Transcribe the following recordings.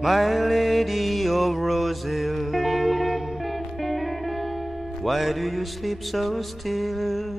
My lady of Rose-Hill, why do you sleep so still?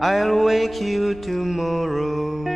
I'll wake you tomorrow,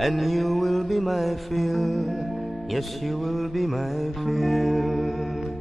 and you will be my fill. Yes, you will be my fill.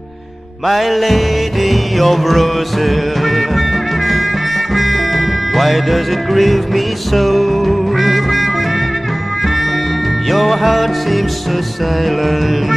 My lady of Rose-Hill, why does it grieve me so? Your heart seems so silent.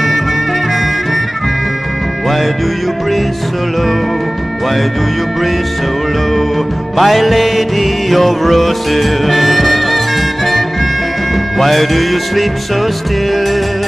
Why do you breathe so low? Why do you breathe so low? My lady of roses, why do you sleep so still?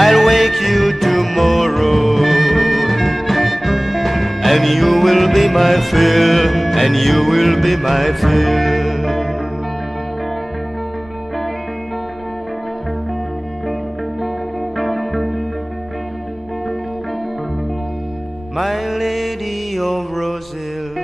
I'll wake you tomorrow, and you will be my fill, and you will be my fill. My lady of Rose-Hill,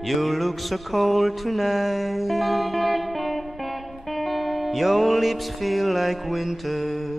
you look so cold tonight. Your lips feel like winter.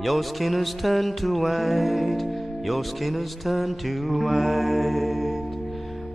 Your skin has turned to white. Your skin has turned to white.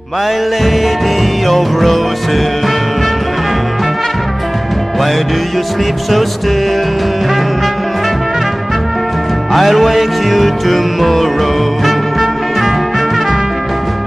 My lady of Rose-Hill, why do you sleep so still? I'll wake you tomorrow.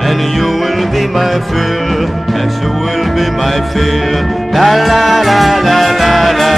And you will be my fill. Yes, you will be my fill. La la la la la La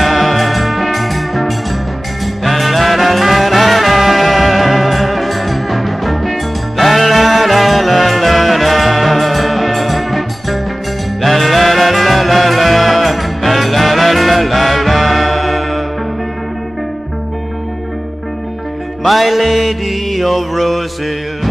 my lady of roses.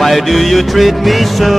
Why do you treat me so?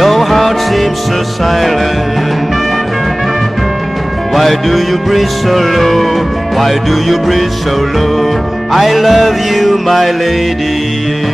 Your heart seems so silent. Why do you breathe so low? Why do you breathe so low? I love you, my lady.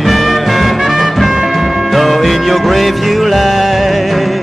Though in your grave you lie,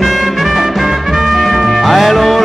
I'll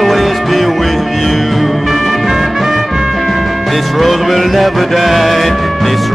This rose will never die. This